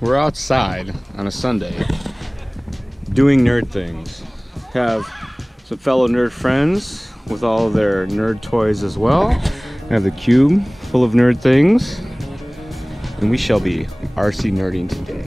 we're outside on a Sunday doing nerd things. Have some fellow nerd friends with all their nerd toys as well. I have the cube full of nerd things. And we shall be RC nerding today.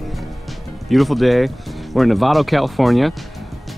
Beautiful day. We're in Novato, California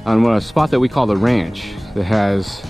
on a spot that we call the ranch that has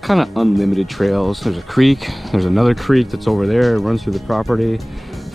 kind of unlimited trails. There's a creek, there's another creek that's over there, it runs through the property.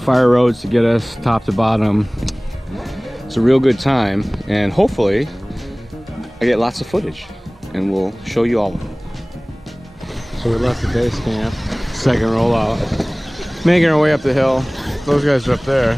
Fire roads to get us top to bottom. It's a real good time and hopefully I get lots of footage and we'll show you all of it. So we left the base camp, second rollout, making our way up the hill. Those guys are up there.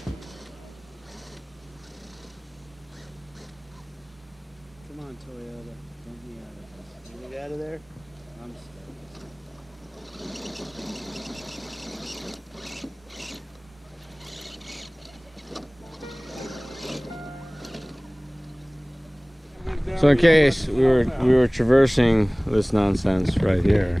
So in case we were we were traversing this nonsense right here,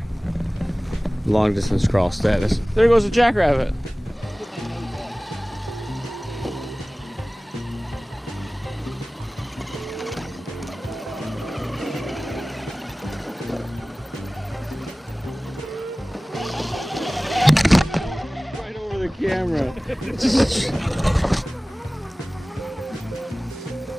long distance crawl status. There goes a jackrabbit.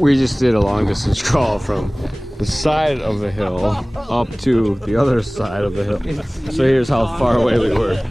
We just did a long distance crawl from the side of the hill up to the other side of the hill. So here's how far away we were.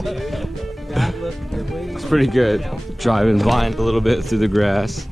It's pretty good. Driving blind a little bit through the grass.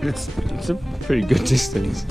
It's it's a pretty good distance.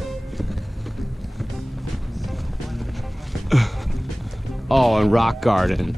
Oh, and rock garden.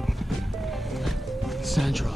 Central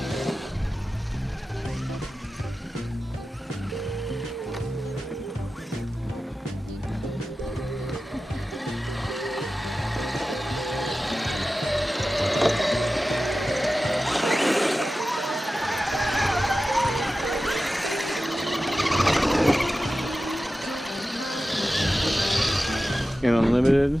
unlimited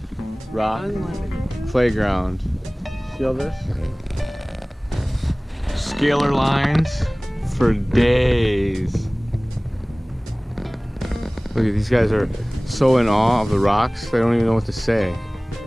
rock playground. See all this? Scalar lines for days. Look at these guys are so in awe of the rocks they don't even know what to say.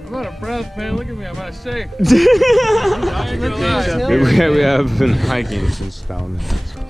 I'm out of breath, man. Look at me. I'm out of shape. I ain't gonna lie. We, we we have been hiking since down there.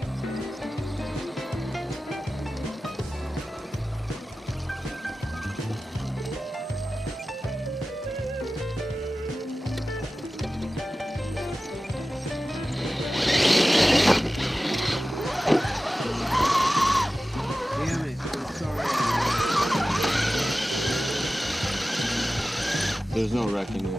No wrecking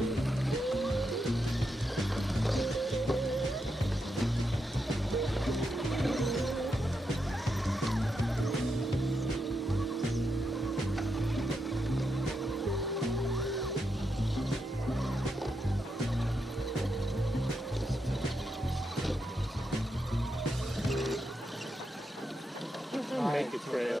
Trail.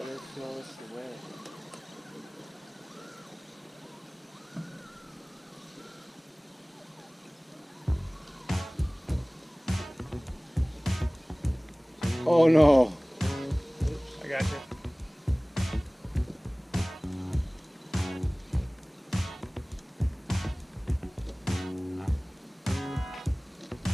Oh no.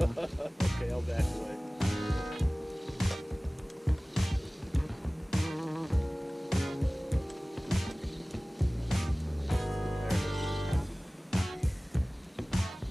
okay, I'll back away.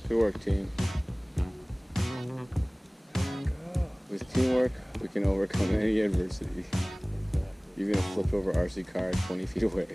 Good work, team. With teamwork, we can overcome any adversity. You're gonna flip over RC car 20 feet away.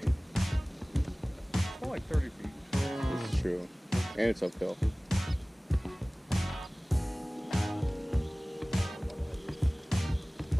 Oh, like 30 feet. It's true. And it's uphill.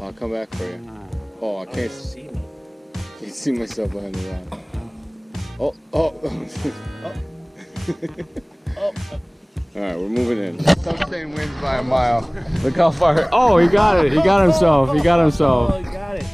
I'll come back for you. Oh, I oh, can't see me. can't see myself behind the rock. Uh-huh. Oh, oh. Oh, oh. Alright, we're moving in. Something wins by a mile. Look how far. Oh, he got it. He got himself. He got oh, himself. got it.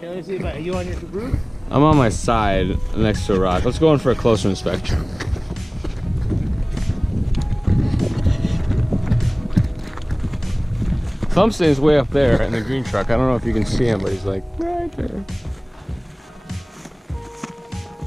Can I see if I, are you on your roof? I'm on my side next to a rock. Let's go in for a closer inspection. Thumbstain's way up there in the green truck. I don't know if you can see him, but he's like right there.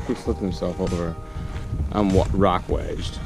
He flipped himself over. I'm rock wedged.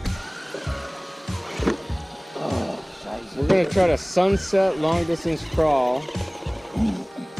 We're gonna try to sunset long distance crawl,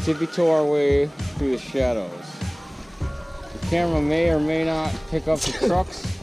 tippy toe our way through the shadows. The camera may or may not pick up the trucks.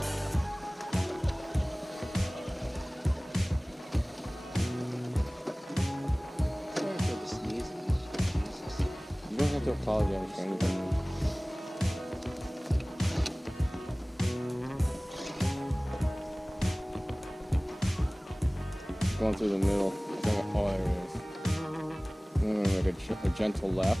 Going through the middle. It's like a- Oh, there it is. And then like a, a gentle left.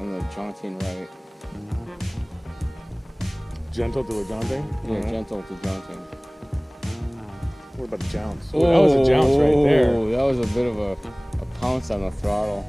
And then a jaunting right. Gentle to a jaunting? Yeah, uh-huh. gentle to jaunting. What about the jounce? Oh, that was a jounce right there. Oh, That was a bit of a, a pounce on the throttle.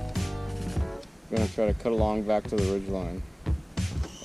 I'm gonna try to cut along back to the ridge line.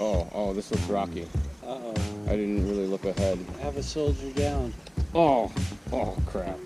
Oh, oh, this looks rocky. Uh-oh. I didn't really look ahead. Have a soldier down. Oh, oh crap.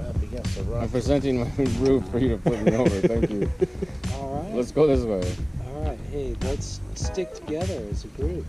Up against the I'm presenting my roof for you to flip me over. Thank you. All right. Let's go this way. All right. Hey, let's stick together as a group.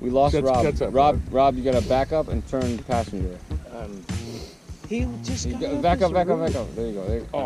We lost That's- Rob. that's up, Rob, Rob, you gotta back up and turn passenger. Um, he just You got go- back up, back up, back up. There you go. There you go. Oh,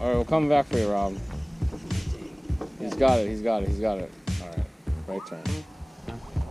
all right, we'll come back for you, Rob. He's got it. He's got it. He's got it. All right, right turn.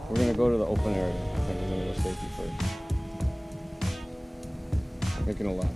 We're gonna go to the open area. I think we're gonna go safety first. Making a left.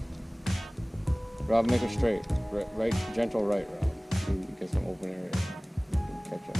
Rob, make a straight. Right, right gentle right, Rob. You get some open area. You can catch up.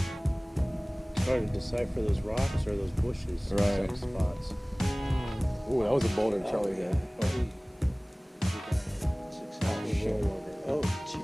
Try to decipher those rocks or those bushes. in Right. Some spots. Ooh, that was a boulder oh, Charlie yeah. did. Oh. Successful shit. Oh, gee.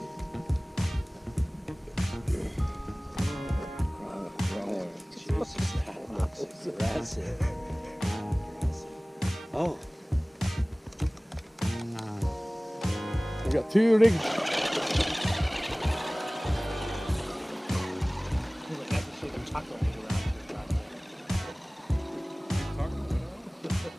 Oh,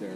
there.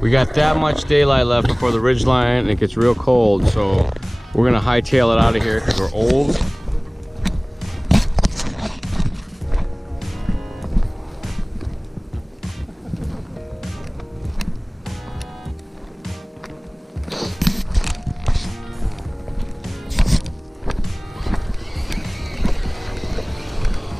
We got that much daylight left before the ridge line and it gets real cold, so we're gonna hightail it out of here because we're old.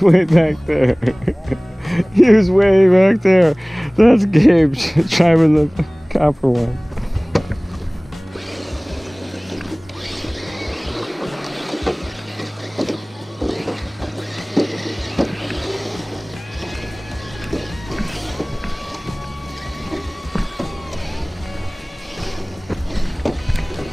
way back there. he was way back there. That's Gabe driving the copper one.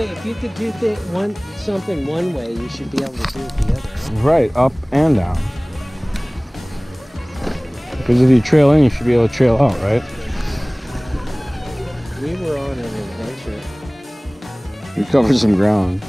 Hey, if you could do th- one something one way, you should be able to do it the other. Right, up and down. Because if you trail in, you should be able to trail out, right? We were on an adventure. You covered some ground.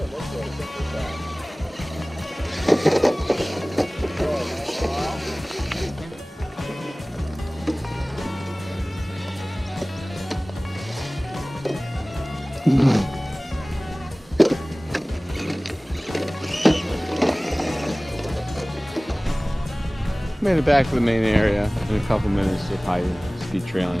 Made it back to the main area in a couple minutes of high speed trailing.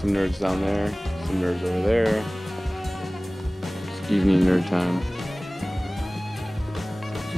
Some nerds down there, some nerds over there. It's evening nerd time.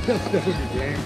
that was a game.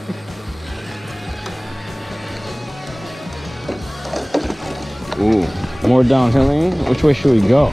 Ooh, more downhilling. Which way should we go?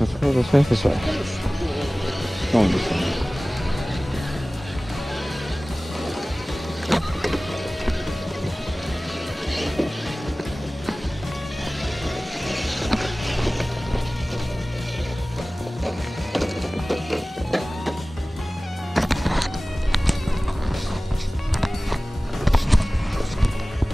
Let's go this way, this way. Going this way.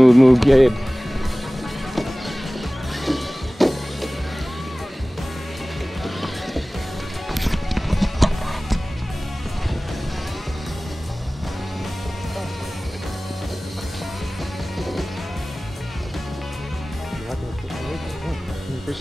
Smooth move, Gabe.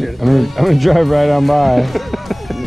I'm gonna, I'm gonna drive right on by.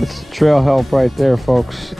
it's trail help right there, folks.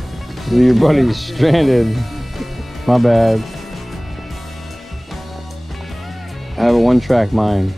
Your buddy's stranded. My bad. One track mind.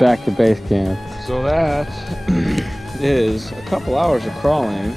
Back to base camp. So that is a couple hours of crawling.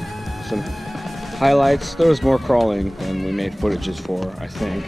Some highlights. There was more crawling than we made footages for, I think.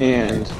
And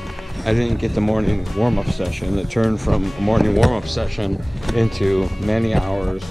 I didn't get the morning warm up session that turned from a morning warm up session into many hours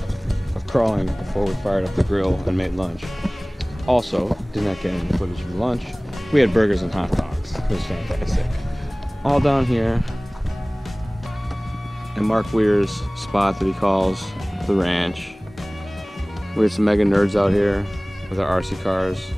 of crawling before we fired up the grill and made lunch. Also, did not get any footage of lunch. We had burgers and hot dogs. It was fantastic. All down here and Mark Weir's spot that he calls the ranch. We had some mega nerds out here with our RC cars.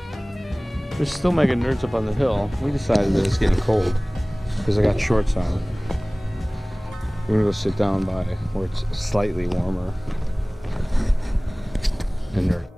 There's still mega nerds up on the hill. We decided that it's getting cold because I got shorts on. We're gonna go sit down by where it's slightly warmer and nerd.